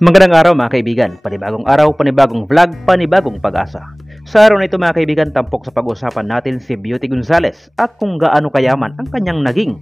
Magandang araw mga kaibigan, panibagong araw, panibagong vlog, panibagong pag-asa. Sa araw na ito mga kaibigan, tampok sa pag-usapan natin si Beauty Gonzales at kung gaano kayaman ang kanyang naging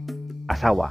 asawa.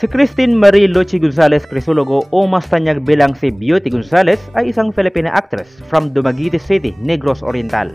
Si Christine Marie Luchi Gonzales Crisologo o mas tanyag bilang si Beauty Gonzales ay isang Filipina actress from Dumaguete City, Negros Oriental.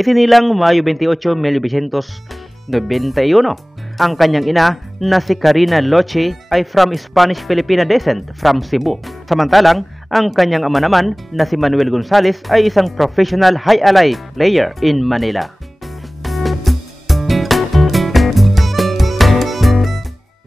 Isinilang Mayo 28, 1900 91. Ang kanyang ina na si Karina Loche ay from Spanish-Filipina descent from Cebu. Samantalang, ang kanyang ama naman na si Manuel Gonzales ay isang professional high alay player in Manila.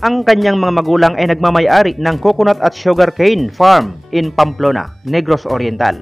Ang kanyang mga magulang ay nagmamayari ng coconut at sugarcane farm in Pamplona, Negros Oriental.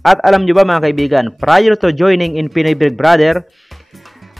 At alam nyo ba mga kaibigan, prior to joining in Pinoy Big Brother,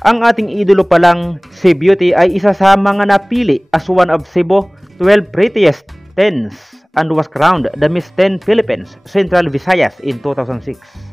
ang ating idolo pa lang si Beauty ay isa sa mga napili as one of Cebu 12 prettiest tens and was crowned the Miss 10 Philippines Central Visayas in 2006.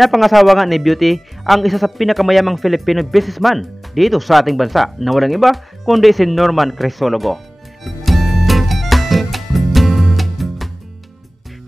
Napangasawa nga ni Beauty ang isa sa pinakamayamang Filipino businessman dito sa ating bansa na walang iba kundi si Norman Crisologo.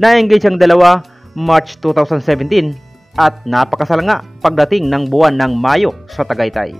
Na-engage ang dalawa March 2017 at napakasal nga pagdating ng buwan ng Mayo sa Tagaytay.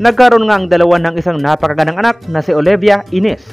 Nagkaroon nga ang dalawa ng isang napakagandang anak na si Olivia Ines.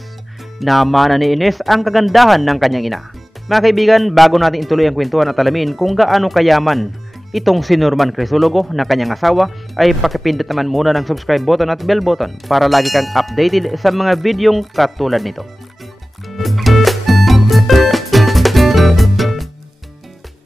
Namana ni Ines ang kagandahan ng kanyang ina. Mga kaibigan, bago natin ituloy ang kwentuhan at alamin kung gaano kayaman itong si Norman Crisologo na kanyang asawa ay pakipindot naman muna ng subscribe button at bell button para lagi kang updated sa mga videong katulad nito.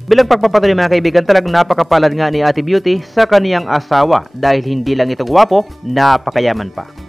Bilang pagpapatuloy mga kaibigan, talagang napakapalad nga ni Ate Beauty sa kaniyang asawa dahil hindi lang ito gwapo, napakayaman pa.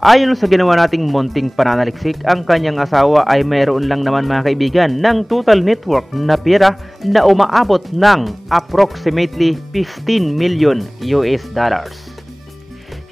Ayon sa ginawa nating munting pananaliksik, ang kanyang asawa ay mayroon lang naman mga kaibigan ng total network na pera na umaabot ng approximately 15 million US dollars.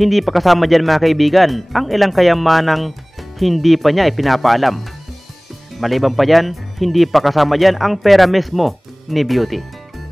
Hindi pa kasama dyan mga kaibigan ang ilang kayamanang hindi pa niya ipinapaalam. Maliban pa dyan, hindi pa kasama dyan ang pera mismo ni Beauty.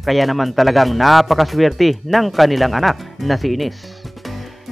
Kaya naman talagang napakaswerte ng kanilang anak na si Ines.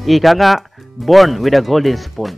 Ika nga, born with a golden spoon.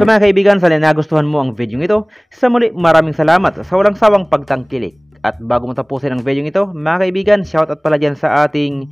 So mga kaibigan, sana nagustuhan mo ang video ito. Sa muli, maraming salamat sa walang sawang pagtangkilik. At bago matapusin ang video ito, mga kaibigan, shoutout pala dyan sa ating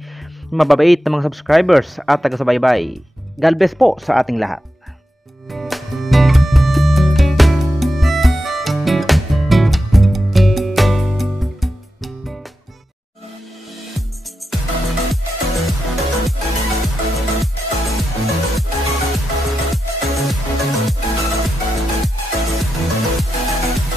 mababait na mga subscribers at taga-subaybay. God bless po sa ating lahat.